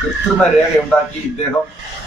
കൃത്രിമ രേഖയുണ്ടാക്കി ഇദ്ദേഹം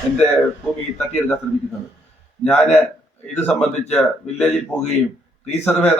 എന്റെ ഭൂമി തട്ടിയെടുക്കാൻ ശ്രമിക്കുന്നത്. ഞാൻ ഇത് സംബന്ധിച്ച് വില്ലേജിൽ പോവുകയും റീസർവേ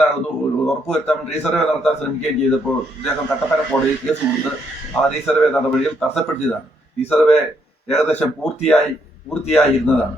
ഉറപ്പുവരുത്താൻ റീസർവേ നടത്താൻ ശ്രമിക്കുകയും ചെയ്തപ്പോൾ ഇദ്ദേഹം കട്ടപ്പന കോടതിയിൽ കേസ് കൊടുത്ത് ആ റീസർവേ നടപടികൾ തടസ്സപ്പെടുത്തിയതാണ്. റീസർവേ ഏകദേശം പൂർത്തിയായി പൂർത്തിയായിരുന്നതാണ്.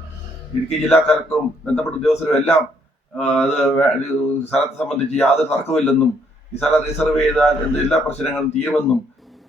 ഇടുക്കി ജില്ലാ കലക്ടറും ബന്ധപ്പെട്ട ഉദ്യോഗസ്ഥരും എല്ലാം അത് സ്ഥലത്തെ സംബന്ധിച്ച് യാതൊരു തർക്കമില്ലെന്നും ഈ സ്ഥലം റീസർവ് ചെയ്താൽ എല്ലാ പ്രശ്നങ്ങളും തീരുമെന്നും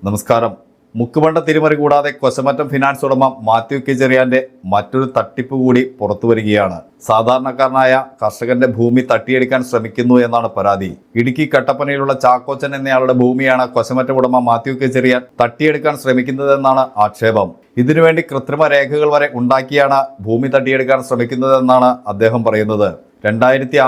നമസ്കാരം. മുക്കുമണ്ട തിരിമറി കൂടാതെ കൊശമറ്റം ഫിനാൻസ് ഉടമ മാത്യു കെ ചെറിയാന്റെ മറ്റൊരു തട്ടിപ്പ് കൂടി പുറത്തു വരികയാണ്. സാധാരണക്കാരനായ കർഷകന്റെ ഭൂമി തട്ടിയെടുക്കാൻ ശ്രമിക്കുന്നു എന്നാണ് പരാതി. ഇടുക്കി കട്ടപ്പനയിലുള്ള ചാക്കോച്ചൻ എന്നയാളുടെ ഭൂമിയാണ് കൊശമറ്റം ഉടമ മാത്യു കെ ചെറിയാൻ തട്ടിയെടുക്കാൻ ശ്രമിക്കുന്നതെന്നാണ് ആക്ഷേപം. ഇതിനുവേണ്ടി കൃത്രിമ രേഖകൾ വരെ ഉണ്ടാക്കിയാണ് ഭൂമി തട്ടിയെടുക്കാൻ ശ്രമിക്കുന്നതെന്നാണ് അദ്ദേഹം പറയുന്നത്. രണ്ടായിരത്തി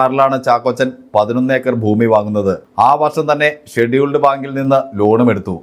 ആറിലാണ് ചാക്കോച്ചൻ പതിനൊന്ന് ഏക്കർ ഭൂമി വാങ്ങുന്നത്. ആ വർഷം തന്നെ ഷെഡ്യൂൾഡ് ബാങ്കിൽ നിന്ന് ലോണും എടുത്തു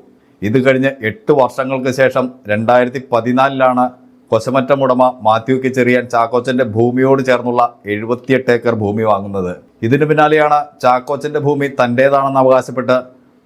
ഇത് കഴിഞ്ഞ് എട്ട് വർഷങ്ങൾക്ക് ശേഷം രണ്ടായിരത്തി പതിനാലിലാണ് കൊശമറ്റം ഉടമ മാത്യു കെ ചെറിയാൻ ചാക്കോച്ചന്റെ ഭൂമിയോട് ചേർന്നുള്ള എഴുപത്തിയെട്ട് ഏക്കർ ഭൂമി വാങ്ങുന്നത്. ഇതിനു പിന്നാലെയാണ് ചാക്കോച്ചന്റെ ഭൂമി തന്റേതാണെന്ന് അവകാശപ്പെട്ട്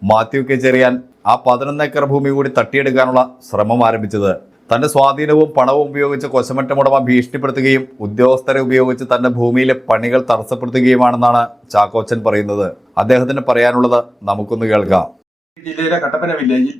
മാത്യു കെ ചെറിയാൻ ആ പതിനൊന്ന് ഏക്കർ ഭൂമി കൂടി തട്ടിയെടുക്കാനുള്ള ശ്രമം ആരംഭിച്ചത്. തന്റെ സ്വാധീനവും പണവും ഉപയോഗിച്ച് കൊശമറ്റം ഉടമ ഭീഷണിപ്പെടുത്തുകയും ഉദ്യോഗസ്ഥരെ ഉപയോഗിച്ച് തന്റെ ഭൂമിയിലെ പണികൾ തടസ്സപ്പെടുത്തുകയുമാണെന്നാണ് ചാക്കോച്ചൻ പറയുന്നത്. അദ്ദേഹത്തിന് പറയാനുള്ളത് നമുക്കൊന്ന് കേൾക്കാം. ജില്ലയിലെ കട്ടപ്പന വില്ലേജിൽ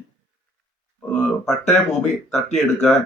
പട്ടയ ഭൂമി തട്ടിയെടുക്കാൻ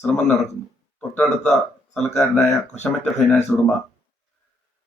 ശ്രമം നടക്കുന്നു. തൊട്ടടുത്ത സ്ഥലക്കാരനായ കൊശമറ്റ ഫൈനാൻസ് ഉടമ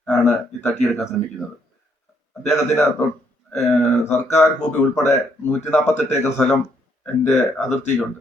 ആണ് ഈ തട്ടിയെടുക്കാൻ ശ്രമിക്കുന്നത്. അദ്ദേഹത്തിന് സർക്കാർ ഭൂമി ഉൾപ്പെടെ നൂറ്റി നാൽപ്പത്തെട്ട് ഏക്കർ സ്ഥലം എന്റെ അതിർത്തിയിലുണ്ട്.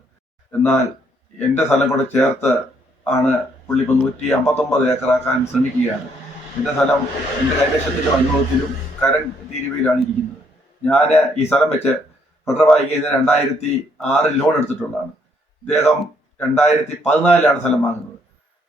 എന്നാൽ എന്റെ സ്ഥലം കൂടെ ചേർത്ത് ആണ് പുള്ളി ഇപ്പോൾ നൂറ്റി അമ്പത്തൊമ്പത് ഏക്കറാക്കാൻ ശ്രമിക്കുകയാണ്. എന്റെ സ്ഥലം എന്റെ കൈവശത്തിലും അനുഭവത്തിലും കരൻ തീരുവയിലാണ് ഇരിക്കുന്നത്. ഞാൻ ഈ സ്ഥലം വെച്ച് ഫെഡറൽ ബാങ്കിൽ നിന്ന് രണ്ടായിരത്തി ആറിൽ ലോൺ എടുത്തിട്ടുള്ളതാണ്. ഇദ്ദേഹം രണ്ടായിരത്തി പതിനാലിലാണ് സ്ഥലം വാങ്ങുന്നത്.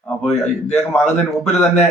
അപ്പോൾ ഇദ്ദേഹം വാങ്ങുന്നതിന് മുമ്പിൽ തന്നെ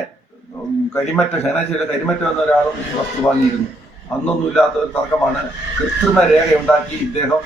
കരിമറ്റ ശനാശിയിലെ കരിമറ്റ എന്ന ഒരാളും ഈ വസ്തു വാങ്ങിയിരുന്നു. അന്നൊന്നും ഇല്ലാത്ത ഒരു തർക്കമാണ് കൃത്രിമ രേഖയുണ്ടാക്കി ഇദ്ദേഹം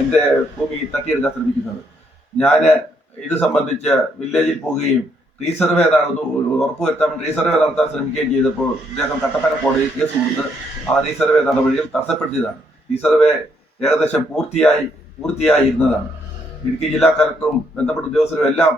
എന്റെ ഭൂമി തട്ടിയെടുക്കാൻ ശ്രമിക്കുന്നത്. ഞാൻ ഇത് സംബന്ധിച്ച് വില്ലേജിൽ പോവുകയും റീസർവേ ഉറപ്പുവരുത്താൻ റീസർവേ നടത്താൻ ശ്രമിക്കുകയും ചെയ്തപ്പോൾ ഇദ്ദേഹം കട്ടപ്പന കോടതിയിൽ കേസ് കൊടുത്ത് ആ റീസർവേ നടപടികൾ തടസ്സപ്പെടുത്തിയതാണ്. റീസർവേ ഏകദേശം പൂർത്തിയായി പൂർത്തിയായിരുന്നതാണ്. ഇടുക്കി ജില്ലാ കളക്ടറും ബന്ധപ്പെട്ട ഉദ്യോഗസ്ഥരും എല്ലാം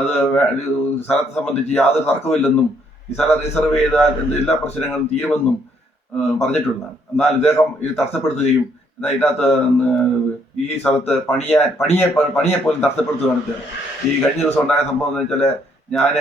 അത് സ്ഥലത്തെ സംബന്ധിച്ച് യാതൊരു തർക്കമില്ലെന്നും ഈ സ്ഥലം റിസർവ് ചെയ്താൽ എല്ലാ പ്രശ്നങ്ങളും തീരുമെന്നും പറഞ്ഞിട്ടുള്ളതാണ്. എന്നാൽ ഇദ്ദേഹം ഇത് തടസ്സപ്പെടുത്തുകയും എന്നാൽ ഇതിനകത്ത് ഈ സ്ഥലത്ത് പണിയാൻ പണിയെ പണിയെ പോലും തടസ്സപ്പെടുത്തുകയാണ് ഈ കഴിഞ്ഞ ദിവസം ഉണ്ടായ സംഭവം എന്ന് വെച്ചാൽ ഞാൻ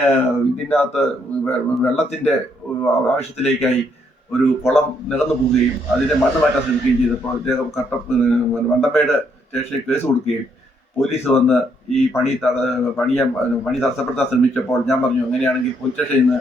ഇതിന്റെ അകത്ത് വെള്ളത്തിന്റെ ആവശ്യത്തിലേക്കായി ഒരു കുളം നിറന്നു പോവുകയും അതിനെ മണ്ണ് മാറ്റാൻ ശ്രമിക്കുകയും ചെയ്തപ്പോൾ അദ്ദേഹം കട്ട വണ്ടമേട് സ്റ്റേഷനിൽ കേസ് കൊടുക്കുകയും പോലീസ് വന്ന് ഈ പണി തട പണിയെ പണി തടസ്സപ്പെടുത്താൻ ശ്രമിച്ചപ്പോൾ ഞാൻ പറഞ്ഞു അങ്ങനെയാണെങ്കിൽ പോലീസ് സ്റ്റേഷനിൽ നിന്ന്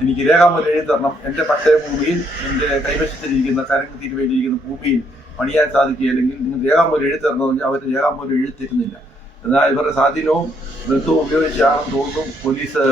എനിക്ക് രേഖാമൂലം എഴുതി തരണം. എന്റെ പട്ടയ ഭൂമിയിൽ എന്റെ കൈവശത്തിലിരിക്കുന്ന കരങ്ങ് തീരുവയിലിരിക്കുന്ന ഭൂമിയിൽ പണിയാൻ സാധിക്കുകയില്ലെങ്കിൽ നിങ്ങൾ രേഖാമൂലം എഴുതി തരണമെന്ന് അവർ രേഖാമൂലം എഴുതി തരുന്നില്ല. എന്നാൽ ഇവരുടെ സ്വാധീനവും ബന്ധവും ഉപയോഗിച്ചാണെന്ന് തോന്നുന്നു പോലീസ്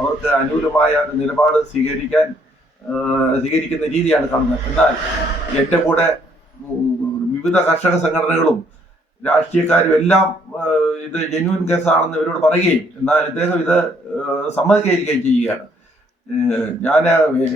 അവർക്ക് അനുകൂലമായ നിലപാട് സ്വീകരിക്കാൻ സ്വീകരിക്കുന്ന രീതിയാണ് കാണുന്നത്. എന്നാൽ എന്റെ കൂടെ വിവിധ കർഷക സംഘടനകളും രാഷ്ട്രീയക്കാരും എല്ലാം ഇത് ജെന്യൂൻ കേസാണെന്ന് ഇവരോട് പറയുകയും എന്നാൽ ഇദ്ദേഹം ഇത് സമ്മതിക്കാതിരിക്കുകയും ചെയ്യുകയാണ്. ഞാൻ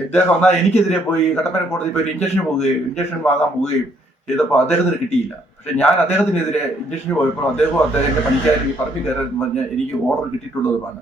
ഇദ്ദേഹം എന്നാൽ എനിക്കെതിരെ പോയി കട്ടപ്പന കോടതി പോയി ഇഞ്ചക്ഷൻ പോവുകയും ഇഞ്ചക്ഷൻ വാങ്ങാൻ പോവുകയും ചെയ്തപ്പോൾ അദ്ദേഹത്തിന് കിട്ടിയില്ല. പക്ഷെ ഞാൻ അദ്ദേഹത്തിനെതിരെ ഇഞ്ചക്ഷന് പോയപ്പോൾ അദ്ദേഹവും അദ്ദേഹത്തിന്റെ പണിക്കാരും ഈ പറമ്പിൽ കയറാൻ പറഞ്ഞ് എനിക്ക് ഓർഡർ കിട്ടിയിട്ടുള്ളതുമാണ്.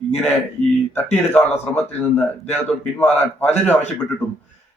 ഇങ്ങനെ ഈ തട്ടിയെടുക്കാനുള്ള ശ്രമത്തിൽ നിന്ന് ഇദ്ദേഹത്തോട് പിന്മാറാൻ പലരും ആവശ്യപ്പെട്ടിട്ടും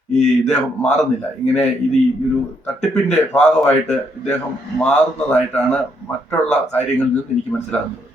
ഈ ഇദ്ദേഹം മാറുന്നില്ല. ഇങ്ങനെ ഇത് ഈ ഒരു തട്ടിപ്പിന്റെ ഭാഗമായിട്ട് ഇദ്ദേഹം മാറുന്നതായിട്ടാണ് മറ്റുള്ള കാര്യങ്ങളിൽ നിന്ന് എനിക്ക് മനസ്സിലാകുന്നത്.